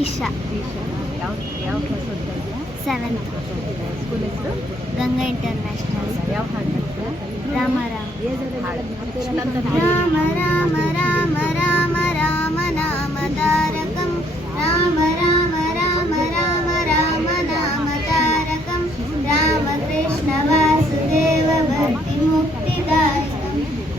ಈಶಾ. ಯಾವ ಯಾವ ಕ್ಲಾಸ್ ಓದ್ತಾ ಇದೆಯಾ ಸೆವೆಂತ್. ಸ್ಕೂಲ್ ಹೆಸರು? ಗಂಗಾ ಇಂಟರ್ನ್ಯಾಷನಲ್ ಯಾವ ಹಾಡು ರಾಮ ರಾಮ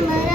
Mama.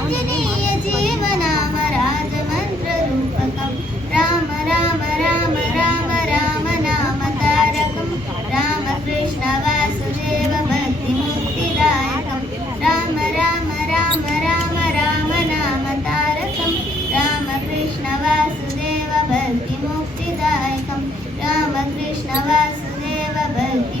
Amen.